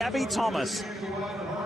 Gabby Thomas,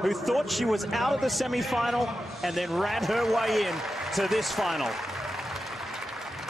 who thought she was out of the semi-final and then ran her way in to this final.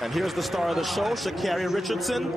And here's the star of the show, Sha'Carri Richardson.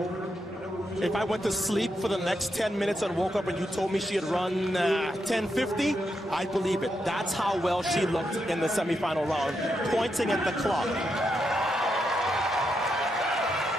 If I went to sleep for the next 10 minutes and woke up and you told me she had run uh, 10.50, I'd believe it. That's how well she looked in the semifinal round, pointing at the clock.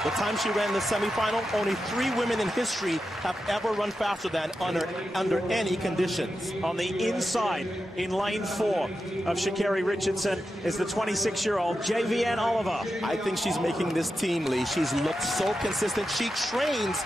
The time she ran the semifinal, only three women in history have ever run faster than under, under any conditions. On the inside, in lane four of Sha'Carri Richardson, is the 26-year-old Javianne Oliver. I think she's making this team, Lee. She's looked so consistent. She trains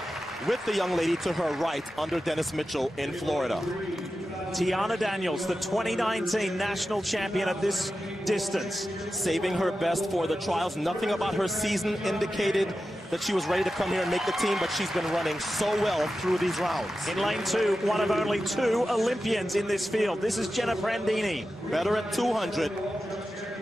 with the young lady to her right under Dennis Mitchell in Florida. Teahna Daniels, the 2019 national champion at this distance. Saving her best for the trials. Nothing about her season indicated that she was ready to come here and make the team, but she's been running so well through these rounds. In lane two, one of only two Olympians in this field. This is Jenna Prandini. Better at 200,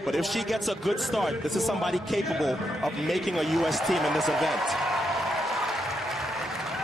but if she gets a good start, this is somebody capable of making a U.S. team in this event.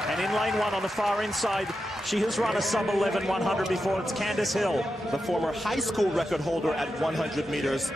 And in lane one on the far inside, she has run a sub-11 100 before. It's Candace Hill. The former high school record holder at 100 meters.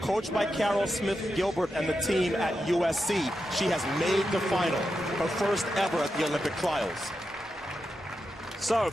Coached by Caryl Smith Gilbert and the team at USC. She has made the final. Her first ever at the Olympic trials. So,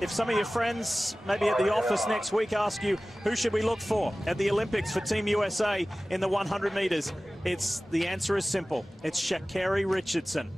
if some of your friends, maybe at the office next week, ask you, who should we look for at the Olympics for Team USA in the 100 meters? It's The answer is simple. It's Sha'Carri Richardson.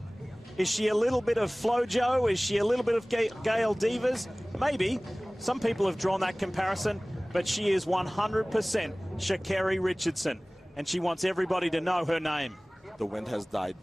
Is she a little bit of Flojo? Is she a little bit of Gail Devers? Maybe. Some people have drawn that comparison, but she is 100% Sha'Carri Richardson, and she wants everybody to know her name. The wind has died.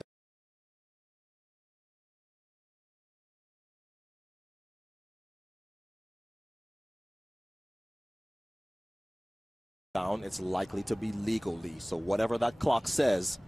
down, it's likely to be legally. So whatever that clock says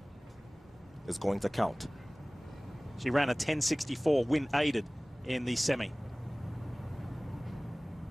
is going to count. She ran a 10.64, win aided in the semi.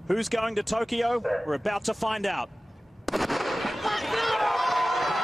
Who's going to Tokyo? We're about to find out.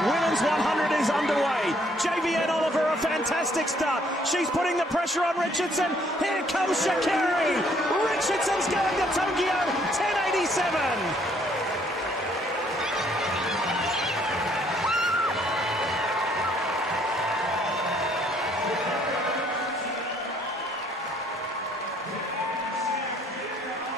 Women's 100 is underway. Javianne Oliver, a fantastic start. She's putting the pressure on Richardson. Here comes Sha'Carri. Richardson's going to Tokyo, 1087.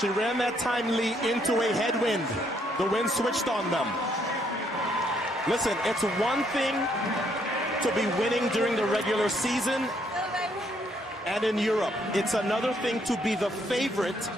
She ran that timely into a headwind. The wind switched on them. Listen, it's one thing to be winning during the regular season and in Europe. It's another thing to be the favorite,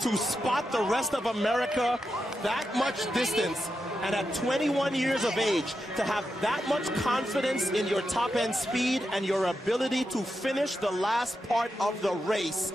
to spot the rest of America that much distance, and at 21 years of age, to have that much confidence in your top end speed and your ability to finish the last part of the race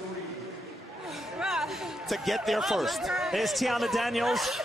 to get there first. There's Teahna Daniels.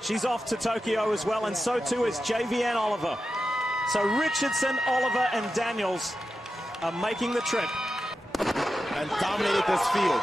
She's off to Tokyo as well, and so too is Javianne Oliver. So Richardson, Oliver, and Daniels are making the trip. And dominated this field.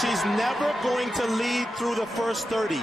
She's never going to lead through the first 30.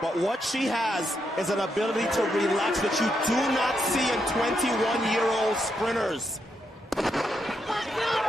But what she has is an ability to relax that you do not see in 21-year-old sprinters.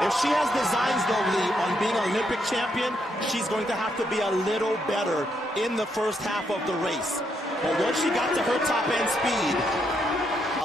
If she has designs, though, Lee, on being an Olympic champion, she's going to have to be a little better in the first half of the race. But once she got to her top end speed,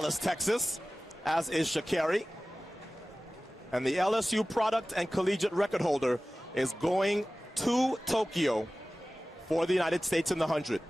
Dallas, Texas, as is Sha'Carri. And the LSU product and collegiate record holder is going to Tokyo for the United States in the 100.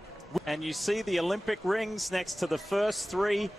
And you see the Olympic rings next to the first three.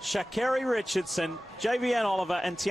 Sha'Carri Richardson, Javianne Oliver, and Teahna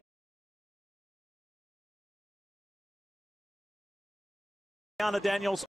Daniels